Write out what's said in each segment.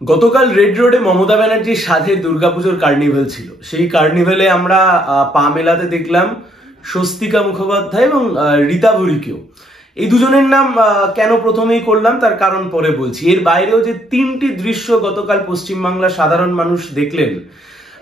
গতকাল রেড রোডে মমতা ব্যানার্জির সাথে দুর্গাপুজোর কার্নিভেল ছিল। সেই কার্নিভেলে আমরা পা মেলাতে দেখলাম স্বস্তিকা মুখোপাধ্যায় এবং রীতা ভরিকেও। এই দুজনের নাম কেন প্রথমেই করলাম তার কারণ পরে বলছি। এর বাইরেও যে তিনটি দৃশ্য গতকাল পশ্চিমবাংলার সাধারণ মানুষ দেখলেন,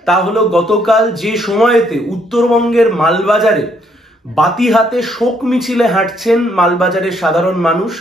তা হলো গতকাল যে সময়তে উত্তরবঙ্গের মালবাজারে বাতি হাতে শোক মিছিলে হাঁটছেন মালবাজারের সাধারণ মানুষ,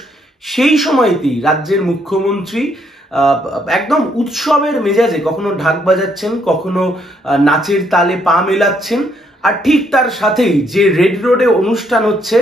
সেই সময়তেই রাজ্যের মুখ্যমন্ত্রী একদম উৎসবের মেজাজে কখনো ঢাক বাজাচ্ছেন, কখনো নাচের তালে পা মেলাচ্ছেন। আর ঠিক তার সাথেই যে রেড রোডে অনুষ্ঠান হচ্ছে,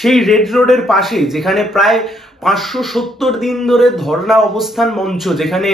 সেই রেড রোডের পাশে, যেখানে প্রায় পাঁচশো সত্তর দিন ধরে ধর্ণা অবস্থান মঞ্চ, যেখানে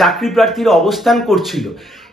চাকরি প্রার্থীরা অবস্থান করছিল,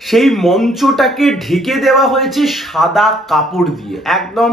সেই মঞ্চটাকে ঢেকে দেওয়া হয়েছে সাদা কাপড় দিয়ে। একদম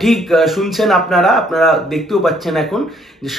ঠিক শুনছেন আপনারা আপনারা দেখতেও পাচ্ছেন এখন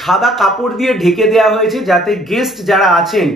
সাদা কাপড় দিয়ে ঢেকে দেওয়া হয়েছে যাতে গেস্ট যারা আছেন,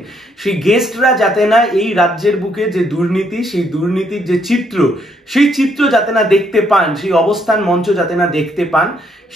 সেই গেস্টরা যাতে না এই রাজ্যের বুকে যে দুর্নীতি, সেই দুর্নীতির যে চিত্র, সেই চিত্র যাতে না দেখতে পান, সেই অবস্থান মঞ্চ যাতে না দেখতে পান,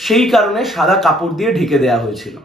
সেই কারণে সাদা কাপড় দিয়ে ঢেকে দেওয়া হয়েছিল।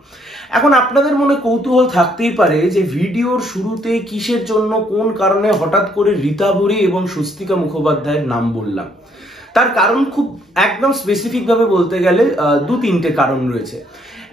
এখন আপনাদের মনে কৌতূহল থাকতেই পারে যে ভিডিওর শুরুতে কিসের জন্য, কোন কারণে হঠাৎ করে রীতাভরি এবং স্বস্তিকা মুখোপাধ্যায়ের নাম বললাম। তার কারণ খুব একদম স্পেসিফিক ভাবে বলতে গেলে দু তিনটে কারণ রয়েছে।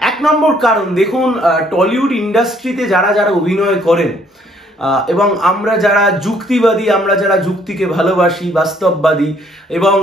এক নম্বর কারণ, দেখুন টলিউড ইন্ডাস্ট্রিতে যারা যারা অভিনয় করেন এবং আমরা যারা যুক্তিবাদী, আমরা যারা যুক্তিকে ভালোবাসি, বাস্তববাদী, এবং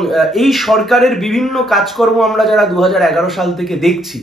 এই সরকারের বিভিন্ন কাজকর্ম আমরা যারা দু হাজার এগারো সাল থেকে দেখছি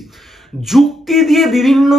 যুক্তি দিয়ে বিভিন্ন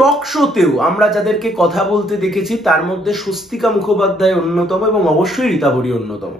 টক শোতেও আমরা যাদেরকে কথা বলতে দেখেছি, তার মধ্যে স্বস্তিকা মুখোপাধ্যায় অন্যতম এবং অবশ্যই রীতাভরি অন্যতম।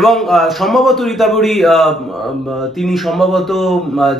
এবং সম্ভবত রীতাবরী তিনি সম্ভবত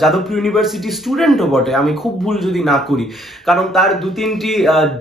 যাদবপুর ইউনিভার্সিটি স্টুডেন্টও বটে, আমি খুব ভুল যদি না করি। কারণ তার দু তিনটি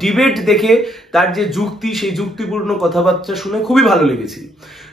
ডিবেট দেখে তার যে যুক্তি, সেই যুক্তিপূর্ণ কথাবার্তা শুনে খুবই ভালো লেগেছিল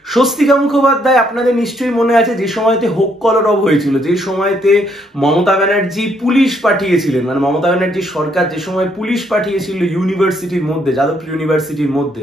স্বস্তিকা মুখোপাধ্যায় আপনাদের নিশ্চয়ই মনে আছে, যে সময়তে হোক কলরব হয়েছিল, যে সময়তে মমতা ব্যানার্জি পুলিশ পাঠিয়েছিলেন। মানে মমতা ব্যানার্জির সরকার যে সময় পুলিশ পাঠিয়েছিল ইউনিভার্সিটির মধ্যে, যাদবপুর ইউনিভার্সিটির মধ্যে,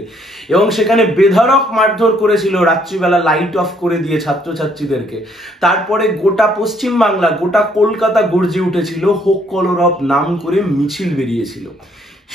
এবং সেখানে বেধড়ক মারধর করেছিল, রাত্রিবেলা লাইট অফ করে দিয়ে ছাত্রছাত্রীদেরকে। তারপরে গোটা পশ্চিম বাংলা গোটা কলকাতা গর্জে উঠেছিল, হোক কলরব নাম করে মিছিল বেরিয়েছিল।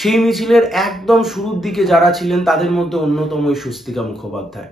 সেই মিছিলের একদম শুরুর দিকে যারা ছিলেন, তাদের মধ্যে অন্যতম ওই স্বস্তিকা মুখোপাধ্যায়।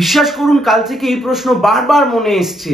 বিশ্বাস করুন, কাল থেকে এই প্রশ্ন বারবার মনে এসছে।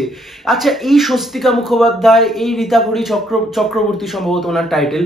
আচ্ছা এই স্বস্তিকা মুখোপাধ্যায়, এই রীতাভরি চক্র, চক্রবর্তী সম্ভবত ওনার টাইটেল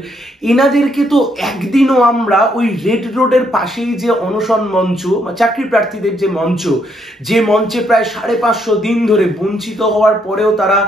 এনাদেরকে তো একদিনও আমরা ওই রেড রোডের পাশেই যে অনশন মঞ্চ, বা চাকরি প্রার্থীদের যে মঞ্চ, যে মঞ্চে প্রায় সাড়ে পাঁচশো দিন ধরে বঞ্চিত হওয়ার পরেও তারা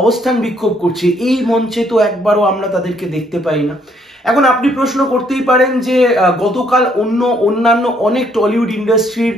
অবস্থান বিক্ষোভ করছে, এই মঞ্চে তো একবারও আমরা তাদেরকে দেখতে পাই না। এখন আপনি প্রশ্ন করতেই পারেন যে গতকাল অন্য অন্যান্য অনেক টলিউড ইন্ডাস্ট্রির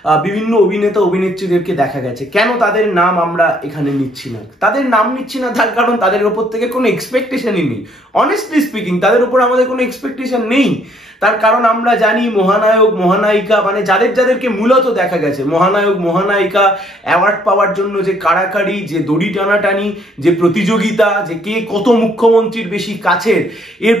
বিভিন্ন অভিনেতা, অভিনেত্রীদেরকে দেখা গেছে। কেন তাদের নাম আমরা এখানে নিচ্ছি না? তাদের নাম নিচ্ছি না তার কারণ তাদের ওপর থেকে কোনো এক্সপেকটেশনই নেই। অনেস্টলি স্পিকিং তাদের উপর আমাদের কোনো এক্সপেকটেশন নেই। তার কারণ আমরা জানি মহানায়ক, মহানায়িকা মানে যাদের যাদেরকে মূলত দেখা গেছে। মহানায়ক, মহানায়িকা অ্যাওয়ার্ড পাওয়ার জন্য যে কাড়াকাড়ি, যে দড়ি টানাটানি, যে প্রতিযোগিতা, যে কে কত মুখ্যমন্ত্রীর বেশি কাছের, এর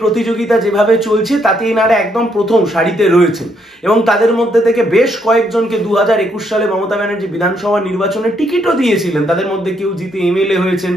প্রতিযোগিতা যেভাবে চলছে তাতে এনারা একদম প্রথম সারিতে রয়েছেন। এবং তাদের মধ্যে থেকে বেশ কয়েকজনকে দু হাজার একুশ সালে মমতা ব্যানার্জি বিধানসভা নির্বাচনের টিকিটও দিয়েছিলেন। তাদের মধ্যে কেউ জিতে এমএলএ হয়েছেন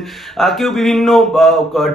কেউ বিভিন্ন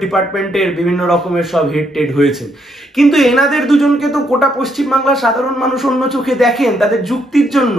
ডিপার্টমেন্টের বিভিন্ন রকমের সব হেড টেড হয়েছেন। কিন্তু এনাদের দুজনকে তো গোটা পশ্চিমবাংলার সাধারণ মানুষ অন্য চোখে দেখেন, তাদের যুক্তির জন্য।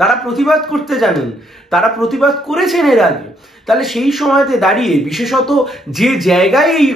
তারা প্রতিবাদ করতে জানেন, তারা প্রতিবাদ করেছেন এর আগে। তাহলে সেই সময়তে দাঁড়িয়ে, বিশেষত যে জায়গায় এই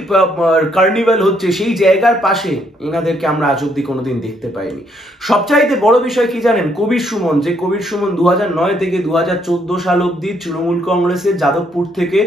কার্নিভাল হচ্ছে, সেই জায়গার পাশে এনাদেরকে আমরা আজ অব্দি কোনোদিন দেখতে পাইনি। সবচাইতে বড় বিষয় কি জানেন? কবির সুমন, যে কবির সুমন দু নয় থেকে দু হাজার চোদ্দ সাল অব্দি তৃণমূল কংগ্রেসের যাদবপুর থেকে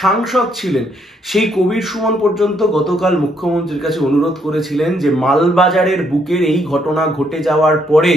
সাংসদ ছিলেন। সেই কবির সুমন পর্যন্ত গতকাল মুখ্যমন্ত্রীর কাছে অনুরোধ করেছিলেন যে মালবাজারের বুকের এই ঘটনা ঘটে যাওয়ার পরে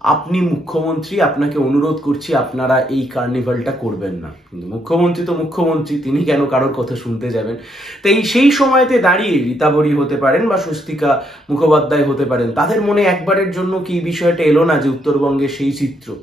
আপনি মুখ্যমন্ত্রী, আপনাকে অনুরোধ করছি, আপনারা এই কার্নিভালটা করবেন না। কিন্তু মুখ্যমন্ত্রী তো মুখ্যমন্ত্রী, তিনি কেন কারোর কথা শুনতে যাবেন? তাই সেই সময়তে দাঁড়িয়ে রীতাবরী হতে পারেন বা স্বস্তিকা মুখোপাধ্যায় হতে পারেন, তাদের মনে একবারের জন্য কি বিষয়টা এলো না যে উত্তরবঙ্গে সেই চিত্র?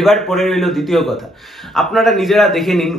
এবার পরে রইল দ্বিতীয় কথা। আপনারা নিজেরা দেখে নিন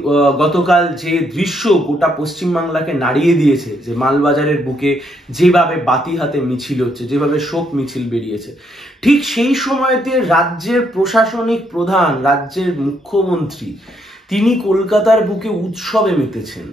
গতকাল যে দৃশ্য গোটা পশ্চিমবাংলাকে নাড়িয়ে দিয়েছে, যে মালবাজারের বুকে যেভাবে বাতি হাতে মিছিল হচ্ছে, যেভাবে শোক মিছিল বেরিয়েছে, ঠিক সেই সময়তে রাজ্যের প্রশাসনিক প্রধান, রাজ্যের মুখ্যমন্ত্রী, তিনি কলকাতার বুকে উৎসবে মেতেছেন।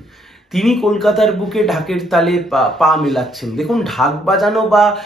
তিনি কলকাতার বুকে ঢাকের তালে পা- মেলাচ্ছেন। দেখুন, ঢাক বাজানো বা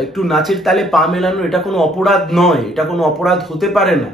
একটু নাচের তালে পা মেলানো, এটা কোনো অপরাধ নয়, এটা কোনো অপরাধ হতে পারে না।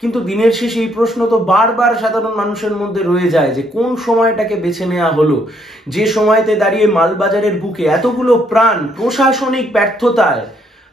কিন্তু দিনের শেষে এই প্রশ্ন তো বারবার সাধারণ মানুষের মধ্যে রয়ে যায় যে, কোন সময়টাকে বেছে নেওয়া হলো? যে সময়তে দাঁড়িয়ে মালবাজারের বুকে এতগুলো প্রাণ প্রশাসনিক ব্যর্থতায়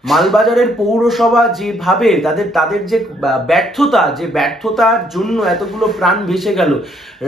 মালবাজারের পৌরসভা যেভাবে তাদের তাদের যে ব্যর্থতা, যে ব্যর্থতার জন্য এতগুলো প্রাণ ভেসে গেল,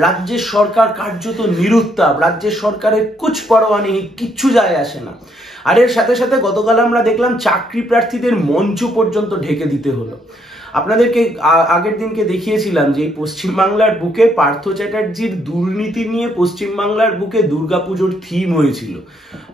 রাজ্যের সরকার কার্যত নিরুত্তাপ, রাজ্যের সরকারের কুচ পরোয়া নেই কিচ্ছু যায় আসে না। আর এর সাথে সাথে গতকাল আমরা দেখলাম চাকরি প্রার্থীদের মঞ্চ পর্যন্ত ঢেকে দিতে হলো। আপনাদেরকে আগের দিনকে দেখিয়েছিলাম যে পশ্চিমবাংলার বুকে পার্থ চ্যাটার্জির দুর্নীতি নিয়ে পশ্চিমবাংলার বুকে দুর্গাপুজোর থিম হয়েছিল।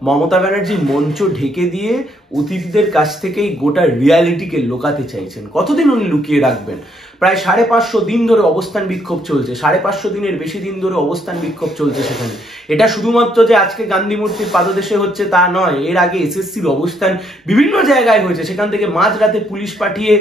মমতা ব্যানার্জি মঞ্চ ঢেকে দিয়ে অতিথিদের কাছ থেকেই গোটা রিয়ালিটিকে লোকাতে চাইছেন। কতদিন উনি লুকিয়ে রাখবেন? প্রায় সাড়ে পাঁচশো দিন ধরে অবস্থান বিক্ষোভ চলছে। সাড়ে পাঁচশো দিনের বেশি দিন ধরে অবস্থান বিক্ষোভ চলছে সেখানে। এটা শুধুমাত্র যে আজকে গান্ধী মূর্তির পাদদেশে হচ্ছে তা নয়, এর আগে এসএসসির অবস্থান বিভিন্ন জায়গায় হয়েছে। সেখান থেকে মাঝরাতে পুলিশ পাঠিয়ে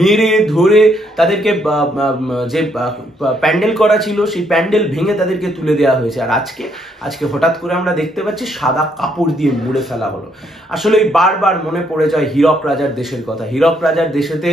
মেরে, ধরে তাদেরকে যে প্যান্ডেল করা ছিল, সেই প্যান্ডেল ভেঙে তাদেরকে তুলে দেওয়া হয়েছে। আর আজকে আজকে হঠাৎ করে আমরা দেখতে পাচ্ছি সাদা কাপড় দিয়ে মুড়ে ফেলা হলো। আসলে বারবার মনে পড়ে যায় হীরক রাজার দেশের কথা। হীরক রাজার দেশেতে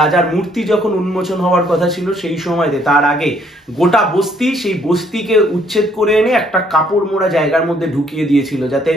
রাজার মূর্তি যখন উন্মোচন হওয়ার কথা ছিল সেই সময়তে। তার আগে গোটা বস্তি সেই বস্তিকে উচ্ছেদ করে এনে একটা কাপড় মোড়া জায়গার মধ্যে ঢুকিয়ে দিয়েছিল, যাতে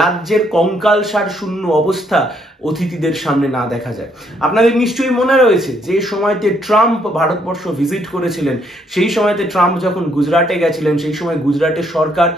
রাজ্যের কঙ্কালসার শূন্য অবস্থা অতিথিদের সামনে না দেখা যায়। আপনাদের নিশ্চয়ই মনে রয়েছে, যে সময়তে ট্রাম্প ভারতবর্ষ ভিজিট করেছিলেন, সেই সময়তে ট্রাম্প যখন গুজরাটে গেছিলেন, সেই সময় গুজরাটের সরকার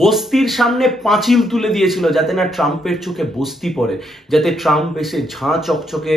বস্তির সামনে পাঁচিল তুলে দিয়েছিল, যাতে না ট্রাম্পের চোখে বস্তি পড়ে, যাতে ট্রাম্প এসে ঝাঁ চকচকে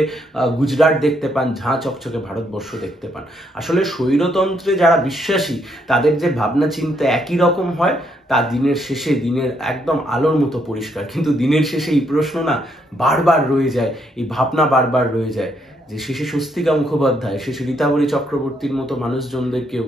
গুজরাট দেখতে পান, ঝাঁ চকচকে ভারতবর্ষ দেখতে পান। আসলে স্বৈরতন্ত্রে যারা বিশ্বাসী, তাদের যে ভাবনা চিন্তা একই রকম হয় তা দিনের শেষে দিনের একদম আলোর মতো পরিষ্কার। কিন্তু দিনের শেষে এই প্রশ্ন না বারবার রয়ে যায়, এই ভাবনা বারবার রয়ে যায় যে শেষে স্বস্তিকা মুখোপাধ্যায়, শেষে রীতাবলী চক্রবর্তীর মতো মানুষজনদেরকেও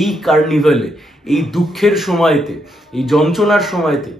এই কার্নিভালে, এই দুঃখের সময়তে, এই যন্ত্রণার সময়তে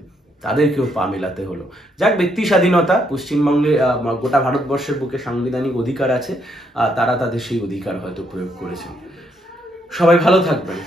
তাদেরকেও পা মেলাতে হলো। যাক, ব্যক্তি স্বাধীনতা, পশ্চিমবঙ্গে গোটা ভারতবর্ষের বুকে সাংবিধানিক অধিকার আছে তারা তাদের সেই অধিকার হয়তো প্রয়োগ করেছেন। সবাই ভালো থাকবেন।